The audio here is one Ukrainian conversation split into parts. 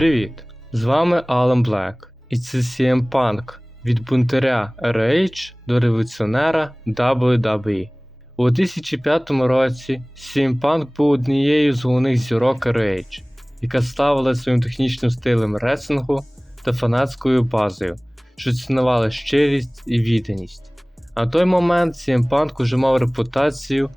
Привіт! З вами Алан Блек, і це CM Punk від бунтаря RH до революціонера WWE. У 2005 році CM Punk був однією з головних зірок RH, яка ставила своїм технічним стилем ресингу та фанатською базою, що цінувала щирість і відданість. На той момент CM Punk уже мав репутацію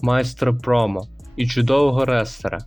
майстра промо і чудового рестера.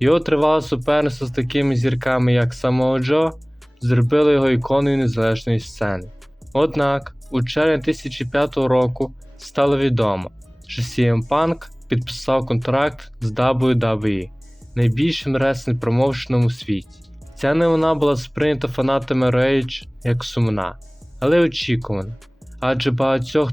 Його тривале суперництво з такими зірками, як Самоа Джо, зробило його іконою незалежної сцени. Однак, у червні 2005 року стало відомо, що CM Punk підписав контракт з WWE, найбільшим рестлинг промоушеном у світі. Ця новина була сприйнята фанатами Rage як сумна, але очікувана, адже багатьох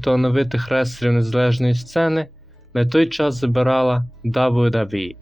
талановитих рестлерів незалежної сцени на той час забирала WWE.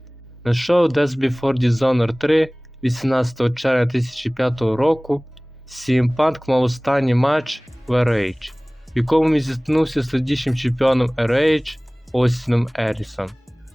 На шоу Death Before Dishonor 3 18 червня 2005 року CM Punk мав останній матч в RH, в якому він зіткнувся з тодішнім чемпіоном RH Остіном Ерісом.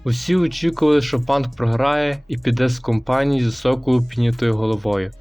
Усі очікували, що Панк програє і піде з компанії з високою піднятою головою,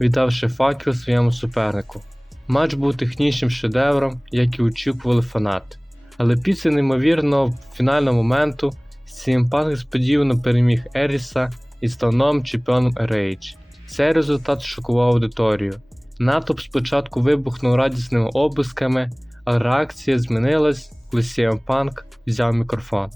віддавши факел своєму супернику. Матч був технічним шедевром, як і очікували фанати. Але після неймовірного фінального моменту CM Punk несподівано переміг Еріса і став новим чемпіоном RH. Цей результат шокував аудиторію. Натовп спочатку вибухнув радісними облисками, а реакція змінилась, коли Punk взяв мікрофон.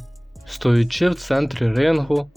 Стоючи в центрі рингу,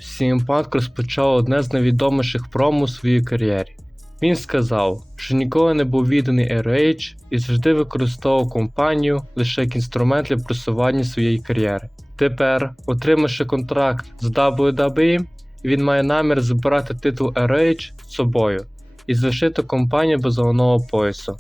Punk розпочав одне з найвідоміших промо у своїй кар'єрі. Він сказав, що ніколи не був відданий RH і завжди використовував компанію лише як інструмент для просування своєї кар'єри. Тепер, отримавши контракт з WWE, він має намір забрати титул RH з собою і залишити компанію без головного поясу.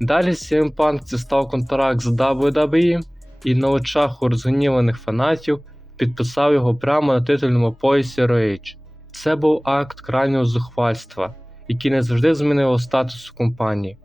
Далі CM Punk дістав контракт з WWE і на очах у розгніваних фанатів підписав його прямо на титульному поясі RH. Це був акт крайнього зухвальства, який не завжди змінив статус компанії.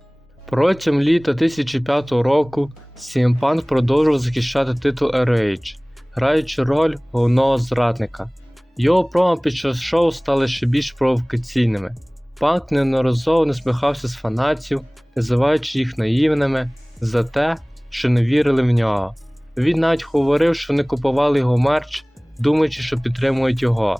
Протягом літа 2005 року CM Punk продовжував захищати титул RH, граючи роль головного зрадника. Його промо під час шоу стали ще більш провокаційними. Панк неодноразово насміхався з фанатів, називаючи їх наївними за те, що не вірили в нього. Він навіть говорив, що вони купували його мерч, думаючи, що підтримують його,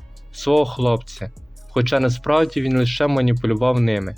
свого хлопця, хоча насправді він лише маніпулював ними.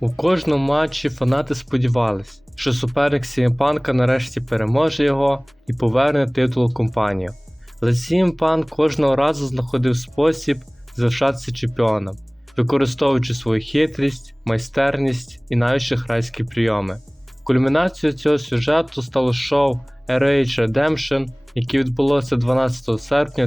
У кожному матчі фанати сподівались, що суперник CM нарешті переможе його і поверне титул у компанію. Але CM кожного разу знаходив спосіб залишатися чемпіоном, використовуючи свою хитрість, майстерність і навіть шахрайські прийоми. Кульмінацією цього сюжету стало шоу RH Redemption, яке відбулося 12 серпня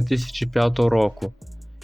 2005 року,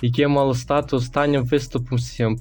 яке мало стати останнім виступом CM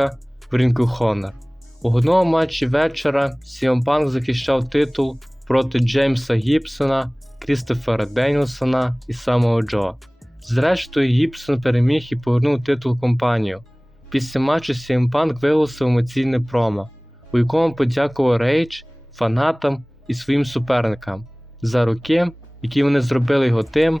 в of Honor. У одному матчі вечора Punk захищав титул проти Джеймса Гібсона, Крістофера Денілсона і самого Джо. Зрештою, Гібсон переміг і повернув титул компанію. Після матчу Punk виголосив емоційне промо, у якому подякував Рейдж, фанатам і своїм суперникам за роки, які вони зробили його тим,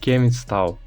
ким він став.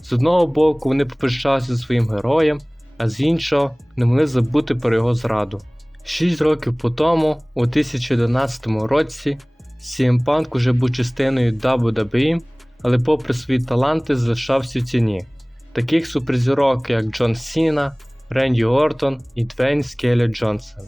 З одного боку, вони попрощалися зі своїм героєм, а з іншого не могли забути про його зраду. Шість років по тому, у 2011 році, CM Punk уже був частиною WWE, але попри свої таланти залишався в ціні. Таких суперзірок, як Джон Сіна, Ренді Ортон і Двейн Скеля Джонсон.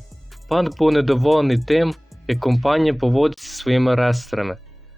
Панк був недоволений тим, як компанія поводиться зі своїми рестлерами,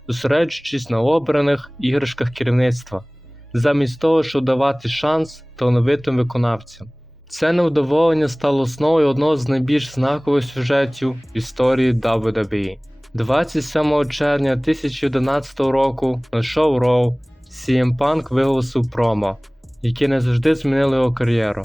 зосереджуючись на обраних іграшках керівництва, замість того, щоб давати шанс талановитим виконавцям. Це невдоволення стало основою одного з найбільш знакових сюжетів в історії WWE. 27 червня 2011 року на шоу Raw CM Punk виголосив промо, яке не завжди змінило його кар'єру.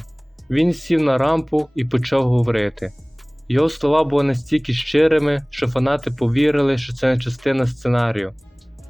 Він сів на рампу і почав говорити. Його слова були настільки щирими, що фанати повірили, що це не частина сценарію.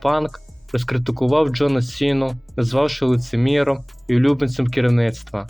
Панк розкритикував Джона Сіну, назвавши лицеміром і улюбленцем керівництва.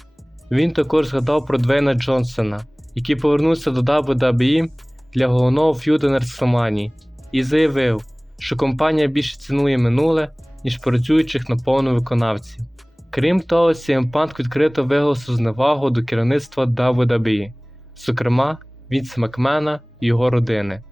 Він також згадав про Двейна Джонсона, який повернувся до WWE для головного ф'юду WrestleMania, і заявив, що компанія більше цінує минуле, ніж працюючих на повну виконавців. Крім того, CM Punk відкрито виголосив зневагу до керівництва WWE, зокрема Вінса Макмена і його родини.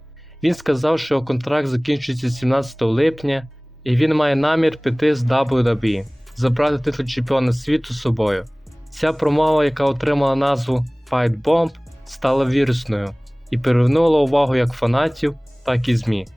Він сказав, що його контракт закінчується 17 липня, і він має намір піти з WWE, забрати титул чемпіона світу з собою. Ця промова, яка отримала назву Fight Bomb, стала вірусною і привернула увагу як фанатів, так і ЗМІ.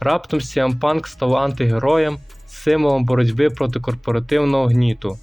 Раптом CM Punk став антигероєм, символом боротьби проти корпоративного гніту.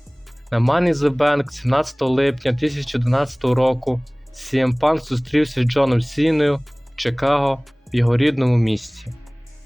На Money the Bank 17 липня 2011 року CM Punk зустрівся з Джоном Сіною в Чикаго в його рідному місті.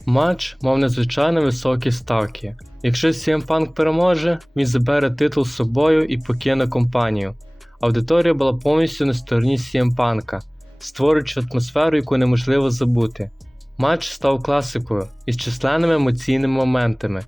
Матч мав надзвичайно високі ставки. Якщо CM Punk переможе, він забере титул з собою і покине компанію. Аудиторія була повністю на стороні CM Punk, створюючи атмосферу, яку неможливо забути. Матч став класикою із численними емоційними моментами.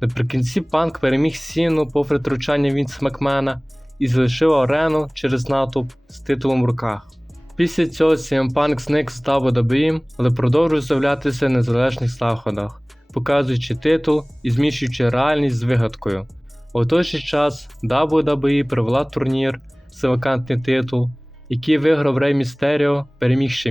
Наприкінці Панк переміг Сіну попри втручання Вінса Макмена і залишив арену через натовп з титулом в руках. Після цього CM Punk зник з WWE, але продовжує з'являтися на незалежних заходах, показуючи титул і зміщуючи реальність з вигадкою. У той же час WWE провела турнір за вакантний титул, який виграв Рей Містеріо, перемігши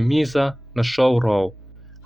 Міза на шоу Роу.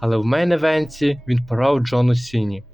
Але в мейн-евенті він порав Джону Сіні.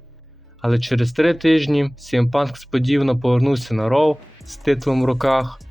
Але через три тижні CM Punk сподівано повернувся на Роу з титулом в руках,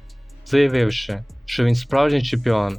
заявивши, що він справжній чемпіон.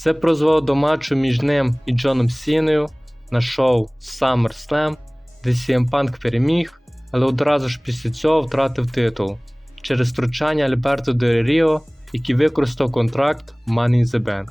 Це призвело до матчу між ним і Джоном Сіною на шоу SummerSlam, де CM Punk переміг, але одразу ж після цього втратив титул через втручання Альберто Дель Ріо, який використав контракт Money in the Bank.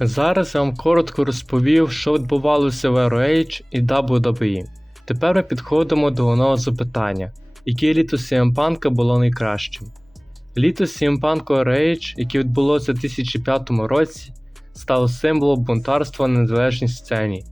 Зараз я вам коротко розповів, що відбувалося в ROH і WWE. Тепер ми підходимо до головного запитання, яке літо CM Punk було найкращим. Літо CM Punk ROH, яке відбулося у 2005 році, стало символом бунтарства на незалежній сцені.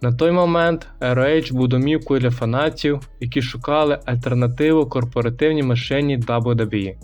На той момент ROH був домівкою для фанатів, які шукали альтернативу корпоративній машині WWE.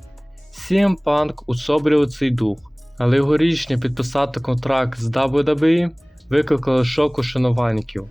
CM Punk усобрював цей дух, але його рішення підписати контракт з WWE викликало шок у шанувальників.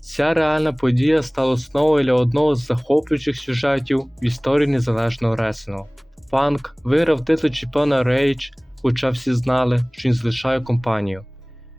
Ця реальна подія стала основою для одного з захоплюючих сюжетів в історії незалежного реслінгу. Панк виграв титул чемпіона Рейдж, хоча всі знали, що він залишає компанію.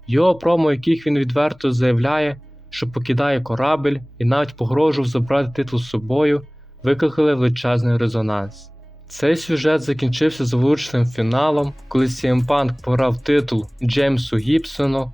Його промо, яких він відверто заявляє, що покидає корабель і навіть погрожував забрати титул з собою, викликали величезний резонанс. Цей сюжет закінчився заворушним фіналом, коли CM Punk пограв титул Джеймсу Гібсону,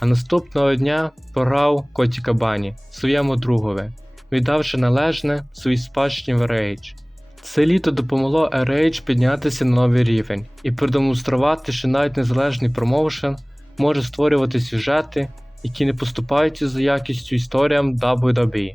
а наступного дня порав Коті Кабані, своєму другові, віддавши належне своїй спадщині в RH. Це літо допомогло RH піднятися на новий рівень і продемонструвати, що навіть незалежний промоушен може створювати сюжети, які не поступаються за якістю історіям WWE.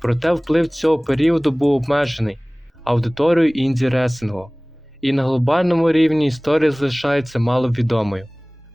Проте вплив цього періоду був обмежений аудиторією інді ресингу, і на глобальному рівні історія залишається маловідомою.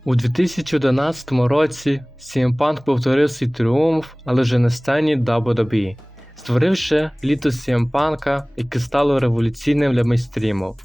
У 2011 році CM Punk повторив свій тріумф, але вже на сцені WWE, створивши літо Punk, яке стало революційним для мейстріму.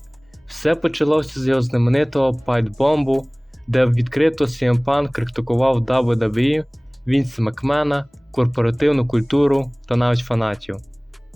Все почалося з його знаменитого пайт-бомбу, де відкрито Punk критикував WWE, Вінса Макмена, корпоративну культуру та навіть фанатів.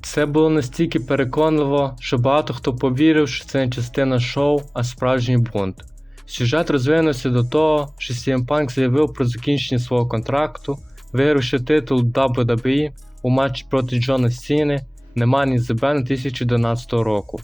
Це було настільки переконливо, що багато хто повірив, що це не частина шоу, а справжній бунт. Сюжет розвинувся до того, що CM Punk заявив про закінчення свого контракту, вигравши титул WWE у матчі проти Джона Сіни the Bank 2011 року.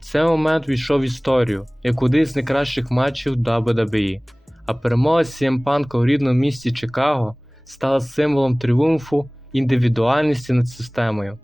Цей момент війшов в історію як один з найкращих матчів WWE, а перемога CM Punk у рідному місті Чикаго стала символом тріумфу індивідуальності над системою.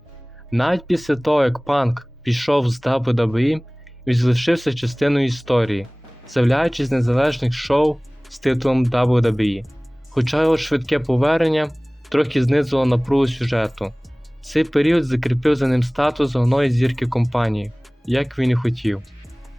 Навіть після того, як Панк пішов з WWE, він залишився частиною історії, з'являючись незалежних шоу з титулом WWE. Хоча його швидке повернення трохи знизило напругу сюжету. Цей період закріпив за ним статус головної зірки компанії, як він і хотів.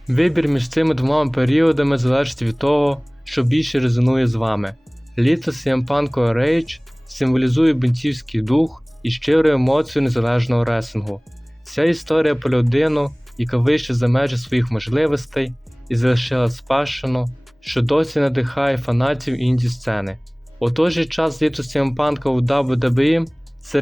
Вибір між цими двома періодами залежить від того, що більше резонує з вами. Літо Punk Rage символізує бунтівський дух і щиру емоцію незалежного ресингу. Ця історія про людину, яка вийшла за межі своїх можливостей і залишила спадщину, що досі надихає фанатів інді сцени. У той же час літо Сімпанка у WWE це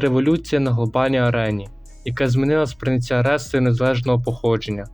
революція на глобальній арені, яка змінила сприйняття реслі незалежного походження.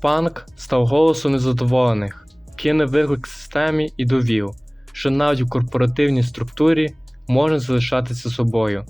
Панк став голосом незадоволених, кинув виклик системі і довів, що навіть у корпоративній структурі можна залишатися собою.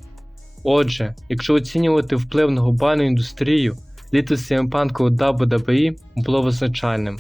Отже, якщо оцінювати вплив на глобальну індустрію, літо Punk у WWE було визначальним.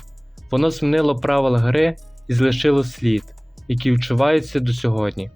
Воно змінило правила гри і залишило слід, який вчувається до сьогодні.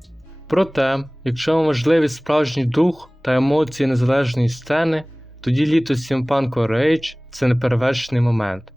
Проте, якщо вам важливий справжній дух та емоції незалежної сцени, тоді літо Punk Rage – це неперевершений момент.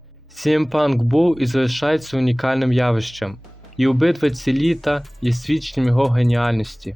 Punk був і залишається унікальним явищем, і обидва ці літа є свідченням його геніальності.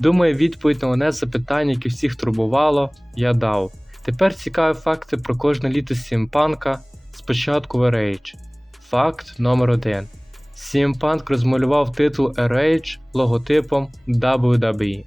Думаю, відповідь на одне запитання, яке всіх турбувало, я дав. Тепер цікаві факти про кожне літо Punk спочатку в RH. Факт номер 1 CM Punk розмалював титул RH логотипом WWE.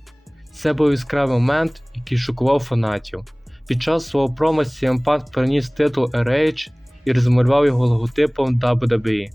Це був яскравий момент, який шокував фанатів. Під час свого промо CM Punk переніс титул RH і розмалював його логотипом WWE,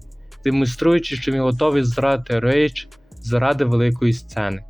демонструючи, що він готовий зрадити RH заради великої сцени.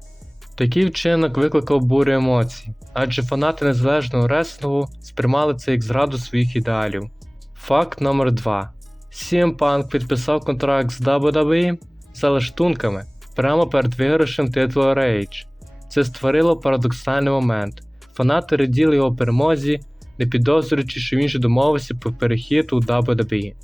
Такий вчинок викликав бурю емоцій, адже фанати незалежного реслингу сприймали це як зраду своїх ідеалів. Факт номер 2 CM Punk підписав контракт з WWE за лаштунками прямо перед виграшем титулу Rage. Це створило парадоксальний момент. Фанати раділи його перемозі, не підозрюючи, що він же домовився про перехід у WWE.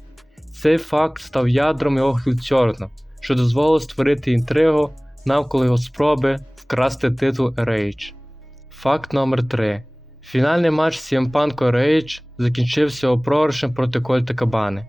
Цей факт став ядром його хілтьорну, що дозволило створити інтригу навколо його спроби вкрасти титул RH. Факт номер 3 Фінальний матч CM Punk RH закінчився опрограшем проти Кольта Кабани.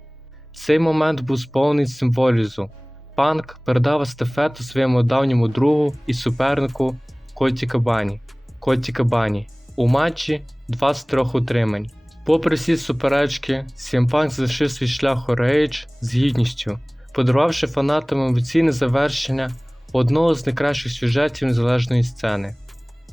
Цей момент був сповнений символізу. Панк передав естафету своєму давньому другу і супернику Кольті Кабані. Кольті Кабані у матчі 2 з 3 утримань. Попри всі суперечки, Punk залишив свій шлях у Rage з гідністю, подарувавши фанатам емоційне завершення одного з найкращих сюжетів незалежної сцени.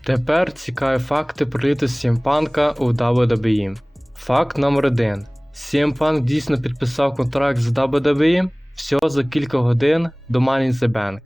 Тепер цікаві факти про літо Punk у WWE. Факт номер 1 CM Punk дійсно підписав контракт з WWE всього за кілька годин до Money in the Bank.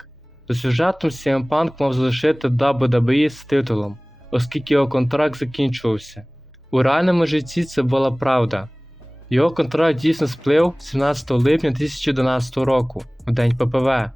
За сюжетом CM Punk мав залишити WWE з титулом, оскільки його контракт закінчувався. У реальному житті це була правда. Його контракт дійсно сплив 17 липня 2011 року, в день ППВ.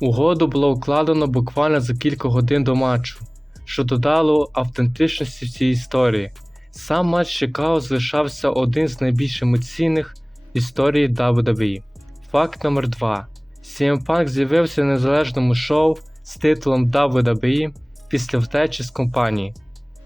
Угоду було укладено буквально за кілька годин до матчу, що додало автентичності в цій історії. Сам матч Чикаго залишався один з найбільш емоційних в історії WWE. Факт номер 2 CM Punk з'явився в незалежному шоу з титулом WWE після втечі з компанії.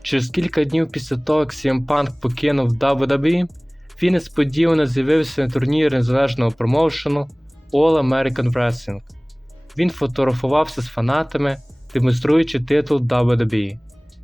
Через кілька днів після того, як CM Punk покинув WWE, він несподівано з'явився на турнірі незалежного промоушену All American Wrestling. Він фотографувався з фанатами, демонструючи титул WWE.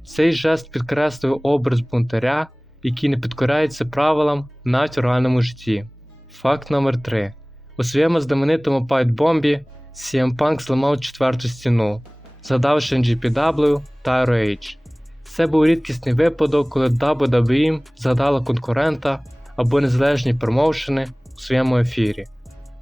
Цей жест підкреслив образ бунтаря, який не підкоряється правилам навіть у реальному житті. Факт номер 3 У своєму знаменитому пайт-бомбі CM Punk зламав четверту стіну, згадавши NGPW та ROH. Це був рідкісний випадок, коли WWE згадала конкурента або незалежні промоушени у своєму ефірі.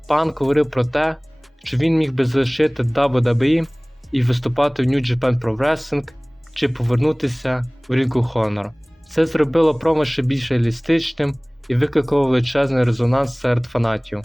Панк говорив про те, що він міг би залишити WWE і виступати в New Japan Pro Wrestling чи повернутися Ring of Honor. Це зробило промо ще більш реалістичним і викликало величезний резонанс серед фанатів.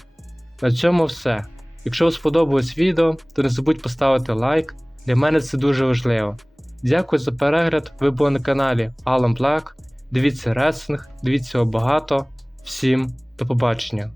На цьому все. Якщо вам сподобалось відео, то не забудь поставити лайк, для мене це дуже важливо. Дякую за перегляд, ви були на каналі Alan Black. Дивіться реслинг, дивіться його багато. Всім до побачення!